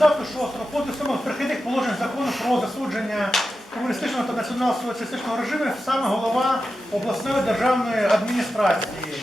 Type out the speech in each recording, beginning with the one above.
абзацу 6 проти самих прихідних положень закону про засудження комуністичного та націонал-соціалістичного режиму саме голова обласної державної адміністрації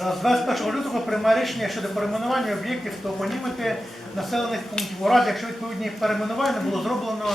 з 21 лютого приймає рішення щодо перейменування об'єктів топонімики населених пунктів. У разі, якщо відповідні перейменування було зроблено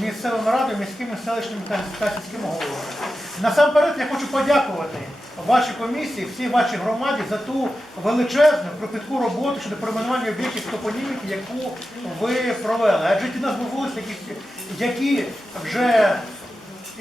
місцевими радами, міськими, селищними та та сільськими головами. Насамперед я хочу подякувати вашій комісії, всій вашій громаді за ту величезну кропітку роботу щодо перейменування об'єктів топоніміки, яку ви провели. Адже ті назви вулиць, які вже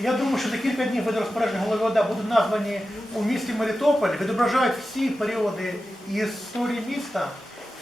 я думаю, що за кілька днів види розпорядження голови ОДА будуть названі у місті Мелітополь, відображають всі періоди історії міста,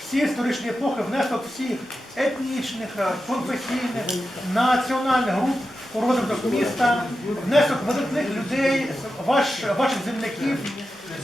всі історичні епохи, внесок всіх етнічних, конфесійних, національних груп у розвиток міста, внесок видатних людей, ваш, ваших земляків,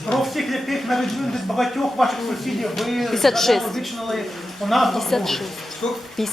про всіх яких, на відміну від багатьох ваших сусідів, ви 56. вічнили у нас. 56.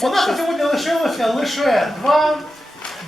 У нас на сьогодні лишилося лише два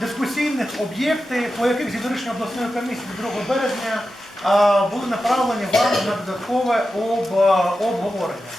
дискусійних об'єкти, по яких з рішення обласної комісії 2 березня були направлені вам на додаткове об, обговорення.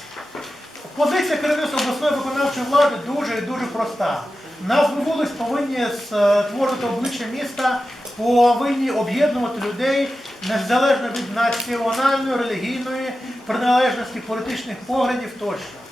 Позиція керівництва обласної виконавчої влади дуже і дуже проста. Назви вулиць повинні створити обличчя міста, повинні об'єднувати людей незалежно від національної, релігійної приналежності, політичних поглядів тощо.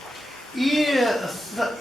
І,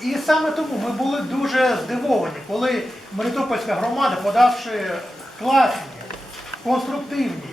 і саме тому ми були дуже здивовані, коли Мелітопольська громада, подавши класні, конструктивні,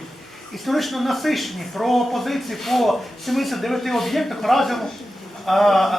історично насичені пропозиції по 79 об'єктах разом,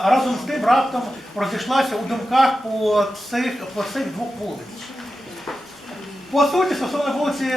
разом з тим раптом розійшлася у думках по цих, по цих двох вулиць. По суті, стосовно вулиці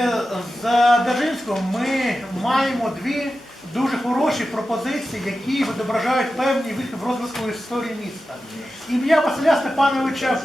Задержинського, ми маємо дві дуже хороші пропозиції, які відображають певні вихід в розвитку історії міста. Ім'я Василя Степановича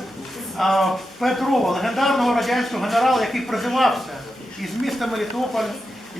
а, Петрова, легендарного радянського генерала, який призивався із міста Мелітополь,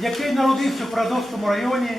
який народився в Продовському районі,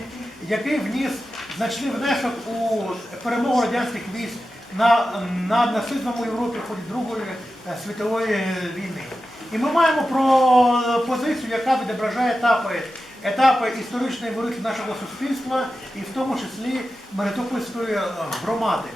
який вніс значний внесок у перемогу радянських військ на, над нацизмом у Європі в ході Другої е, світової війни. І ми маємо про позицію, яка відображає етапи, етапи історичної еволюції нашого суспільства і в тому числі Мелітопольської е, громади.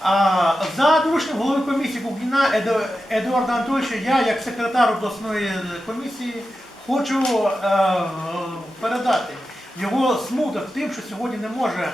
А, За дорученням голови комісії Кугіна Едуарда Анатольовича, я як секретар обласної комісії хочу е, передати його смуток тим, що сьогодні не може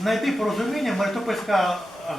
знайти порозуміння Мелітопольська е,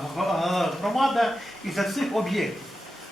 громада із цих об'єктів.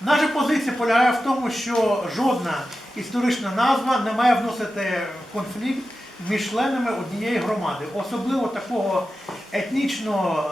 Наша позиція полягає в тому, що жодна історична назва не має вносити конфлікт між членами однієї громади, особливо такого етнічно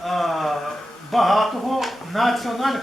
е, багатого, національно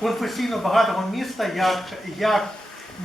конфесійно багатого міста, як, як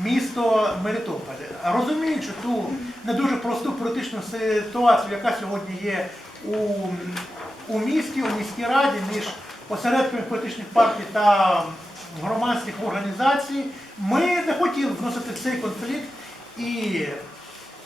місто Мелітополь. Розуміючи ту не дуже просту політичну ситуацію, яка сьогодні є у, у місті, у міській раді між осередками політичних партій та громадських організацій, ми не хотіли вносити цей конфлікт і,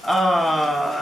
а,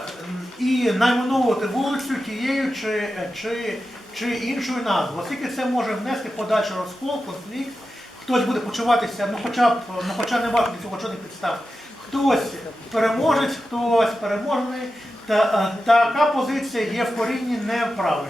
і найменовувати вулицю тією чи, чи, чи іншою назвою, оскільки це може внести подальший розкол, конфлікт, хтось буде почуватися, ну хоча б, ну хоча не варто цього жодних підстав, хтось переможець, хтось переможений, та, е, така позиція є в корінні неправильно.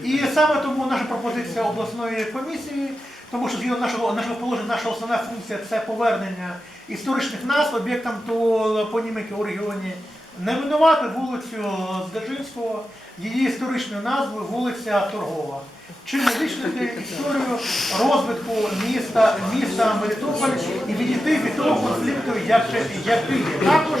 І саме тому наша пропозиція обласної комісії, тому що згідно нашого нашого положення, наша основна функція це повернення історичних назв об'єктам топоніміки у регіоні, не винувати вулицю Здержинського, її історичною назвою вулиця Торгова. Чим визначити історію розвитку міста, міста Мелітополь і відійти від того конфлікту, як- є. Також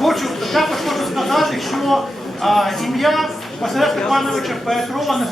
хочу, також хочу сказати, що ім'я Василя Степановича Петрова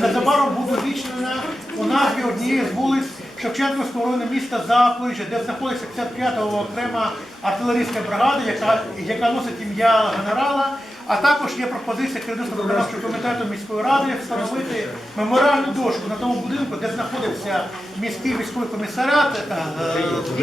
незабаром буде вічнена у назві однієї з вулиць Шевченківського району міста Запоріжжя, де знаходиться 55-та окрема артилерійська бригада, яка, яка носить ім'я генерала. А також є пропозиція керівництва виконавчого комітету міської ради встановити меморіальну дошку на тому будинку, де знаходився міський військовий комісаріат, е,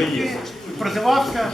е, призивався.